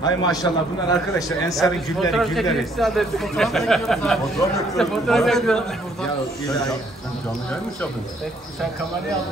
Hay maşallah bunlar arkadaşlar Ensar'ın gülleri Fotoğraf gülleri. fotoğraf çekiyoruz abi. Size fotoğraf bekliyoruz burada. Ya ilahi, Canlı yayın mı yapın? Sen kamerayı al.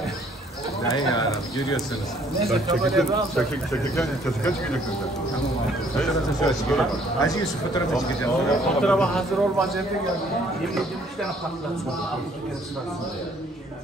ilahi ya Rabbi görüyorsunuz. Neyse kamerayı al. Çekik, çekirken, çekirken çıkacaksın sen. Tamam abi. Fotoğrafı şöyle çıkıyor. Hacı Yusuf fotoğrafı çekeceğim. Fotoğrafa hazır olmaz evde geldi. Yemin ediyorum üç tane patlatsın.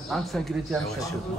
Hangisine gireceğimi şaşırdım.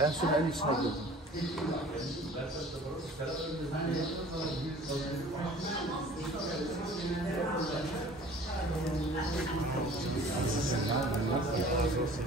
En son en iyisine girdim. Allah razı olsun.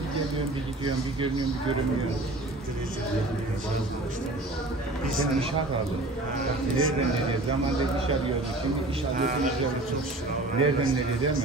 Bir geliyorum, bir gidiyorum, bir görünüyorum, bir görünmüyorum. Biz iş aradı. Nereden nereye? Zamanda iş arıyorduk. Şimdi iş arıyorsun, iş arıyorsun. Nereden nereye değil mi?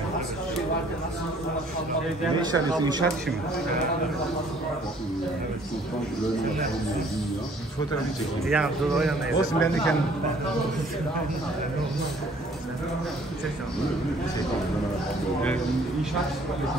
Ne iş arıyorsun? İnşaat işi mi? Fotoğrafı çekeyim. Ya dur o yana. Olsun ben de kendim. Ee, İnşaat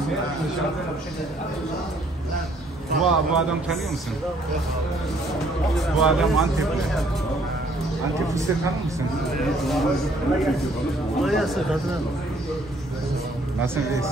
ne? İnşaat. Bu, bu adam tanıyor musun? Bu adam Antepli. Antep fıstığı tanıyor musun? Oraya kadına Nasıl reis?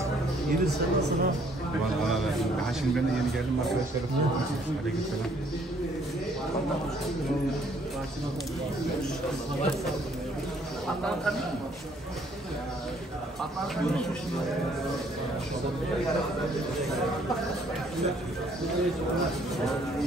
yürü sana sana. Vallahi Allah. Ha şimdi ben de yeni geldim arkadaşlar. Aleykümselam.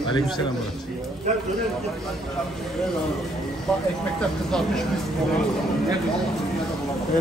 Aleykümselam Murat. Bak ekmekler kızarmış biz.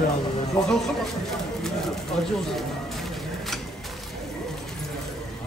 Abi. Boz olsun mu? Acı olsun.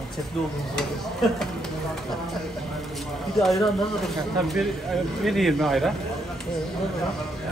Antepli olduğumuz bir de ayran da bakın. Tabii bir, bir 20 ayran.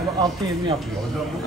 Ama 6 20 yapıyor.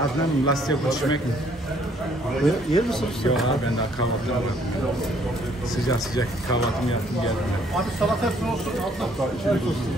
Adnan lastiğe düşmek mi? Yer misiniz? Yok abi ben daha kahvaltı yapmadım. Sıcak sıcak kahvaltımı yaptım geldim. Abi salata hepsi olsun. Atla. Evet olsun.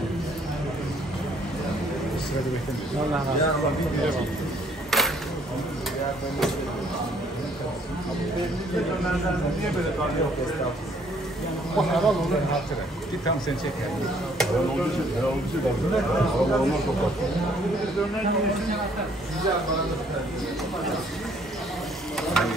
Sırada beklemiyorum. Allah razı olsun. Bak helal olur. Hatıra. Git tam sen çek yani. Herhalde olduğu için, herhalde olduğu için onlar çok var.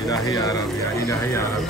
İlahi ya Rabbi ya ilahi ya Rabbi.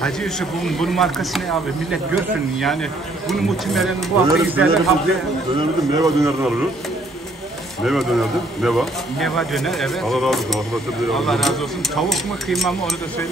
Hacı Yusuf bunun, markası ne abi? Millet görsün yani. Bunu muhtemelen bu Dönerim, izlerler dönerim, haftaya. dönerim, meyve dönerden alırız. Meyve dönerdim, meyve. Neva döner evet. Allah razı olsun, arkadaşlar bize Allah razı olsun. Tavuk mu kıyma mı onu da söyle.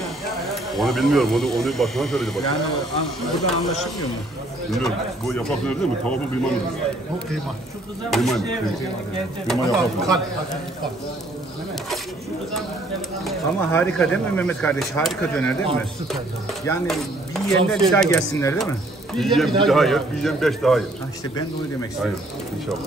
Onu bilmiyorum, onu, onu başkadan söyledi bak. Yani an- buradan anlaşılmıyor mu? Bilmiyorum, bu yapak döner değil mi? Tavuk mu bilmem mi? Bu kıyma. Kıyma mı? Kıyma yapak mı? Kalp. Ama harika değil mi Mehmet kardeş? Harika döner değil mi? Süper. Yani bir yiyenler bir daha gelsinler değil mi? Yiyeceğim bir daha yer, yiyeceğim beş daha yer. Ha işte ben de onu demek Hayır, istiyorum. inşallah.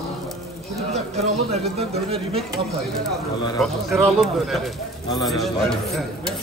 Şimdi bir de kralın elinden döner yemek apayrı. Allah razı olsun. Kralın döneri. Allah razı olsun.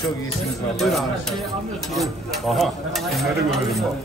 Çok iyisiniz vallahi. Aha, kimleri görelim bak.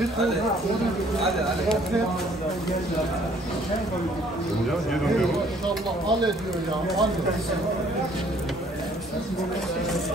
Bir soğudu. Bir soğudu. Ya,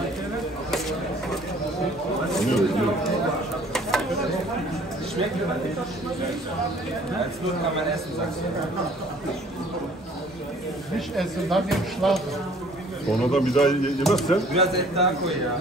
niye dönüyor bu? İnşallah al ediyor ya. Al. Dönüyor, dönüyor. Hiç ezinden yemişlerdi. Sonradan bir daha ye- yemezsen Biraz et daha koy ya.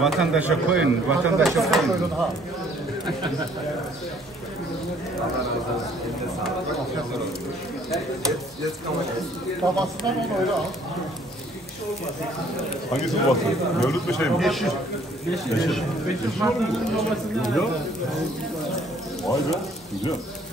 Vatandaşa koyun, vatandaşa koyun. Buyurun ha. Babasından onu öyle al. hangisi babası? Mevlüt mü şey mi? Yeşil. Yeşil. Ya. Vay be, güzel. Gelme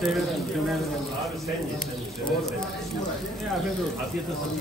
seyredin. Döner. Abi sen ye sen. Ya afiyet olsun. Afiyet olsun.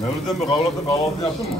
Mevlüt'ten mi kahvaltı, kahvaltı yaptın mı?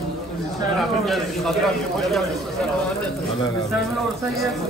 Misafir olursa yersin.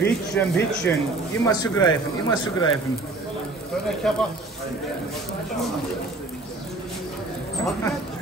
Bitte, bitte. Immer zugreifen, immer zugreifen. Döner kebap.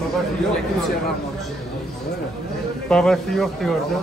Babası yok. Varmamış. Babası yok diyordu.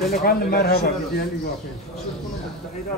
Delikanlı merhaba. Bir diyelim bakayım.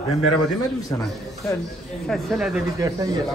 Ben merhaba demedim mi sana? Sen, sen senede bir dersen gel.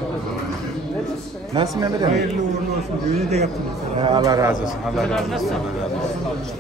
Nasıl Mehmet Ali? Hayırlı uğurlu olsun. Düğünü de yaptınız. Ha, Allah razı olsun. Allah razı olsun. Allah razı olsun.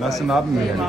Nasılsın abim yani?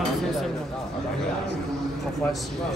Kafası var.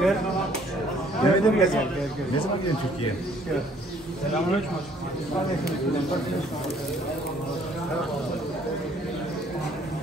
Gel. Mehmet Ali gel. Ne zaman gidiyorsun Türkiye'ye? Selamünaleyküm.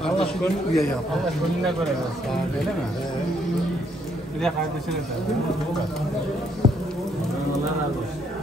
Allah üye yap. Allah gönlüne göre versin. Öyle mi? Bir de kardeşine de. Allah razı olsun.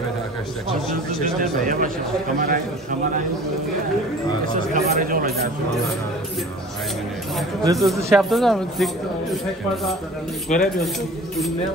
Evet arkadaşlar. Çeşitli çeşitli. Yavaş yavaş kamerayı kamerayı esas kameracı olacak. Aynen öyle. Hızlı hızlı şey yaptınız ama pek fazla göremiyorsun. Ne?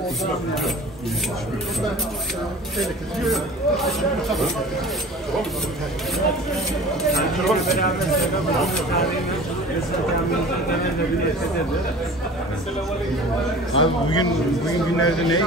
Abi bugün bugün günlerde ne?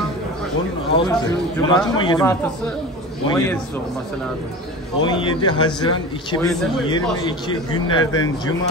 16 Cuma mı 17 mi? 16'sı 17'si olması lazım. 17 Haziran 2022 günlerden Cuma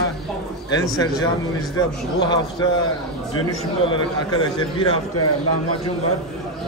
Enser Camimizde bu hafta dönüşümlü olarak arkadaşlar bir hafta lahmacun var,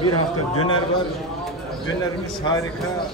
bir hafta döner var. Dönerimiz harika.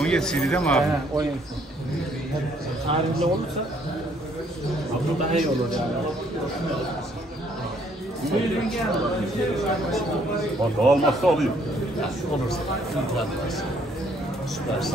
On yedisiydi değil mi abi? He, 17'si. Tarihli olursa bu daha iyi olur yani. Bak dağılmazsa alayım.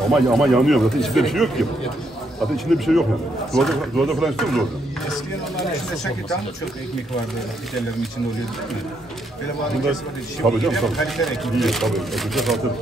Ama ama yanıyor zaten içinde bir şey yok ki. Zaten içinde bir şey yok yani. Duvarda, duvarda falan istiyor musun orada? Eskiden onların içinde mı çok ekmek vardı pidelerin içinde oluyordu değil mi? Böyle bazı vardı. Şimdi tabii canım tabii. kaliteli ekmek. İyi tabii. Ekmekler kaldır.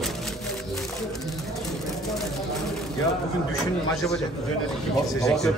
Ya bugün düşün acaba döner ekmek kesecekler.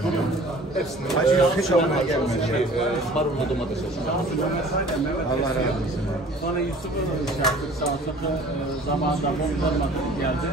Hacı yok hiç aklına gelmedi. Marullu domates olsun. Allah razı olsun. Sonra Yusuf'u çağırdık. Sağ olsun e, zamanında bombardıman geldi.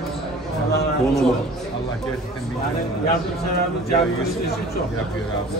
Allah razı olsun. Allah gerçekten bir Yani yardımseverlik yardımcı için çok. yapıyor abi.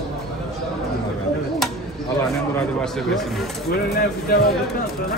Allah ne muradı varsa versin. Ürünler güzel olduktan sonra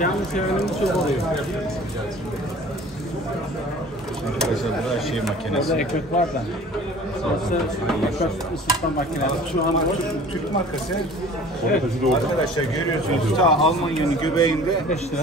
canlı sevenimiz çok oluyor. Arkadaşlar bu da şey makinesi. Burada ekmek var da. Burası ekmek ısıtma makinesi. Şu an boş. Türk markası. orada. Arkadaşlar görüyorsunuz ta Almanya'nın göbeğinde 5 lira.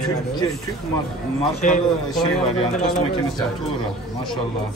Türk, şey, Türk mar- markalı Şey, şey, var yani tost makinesi Tuğra. Maşallah.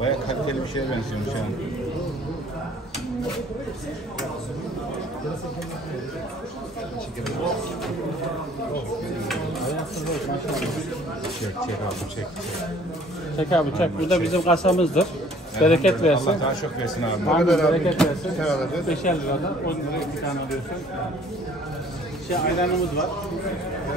Baya kaliteli bir şeye benziyormuş yani. Çek çek abi çek. Çek abi çek. Bu da bizim kasamızdır. Bereket versin. Allah daha çok versin abi. Amin bereket versin. 5'er liradan 10 lira bir tane alıyorsun. Şey ayranımız var.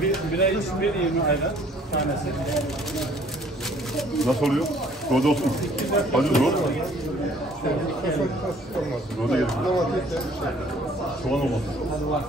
Bir, bire iç, bir yirmi ayran tanesi. Nasıl oluyor? Doğru olsun. Hadi dur. Doğru da gerek yok. Soğan varsa.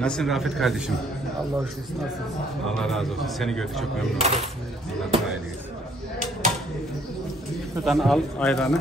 Nasılsın Rafet kardeşim? Allah şükür. Nasılsın? Allah razı olsun. Seni gördük çok memnun oldum. Allah iyi. Şuradan al ayranı.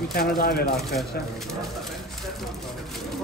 Bir tane daha ver arkadaşlar.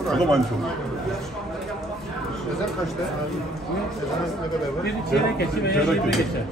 O da aynı şey? Sezen kaçta? Sezen ne kadar var? Bir çeyrek geçi veya Çeyrek yirmi geçer.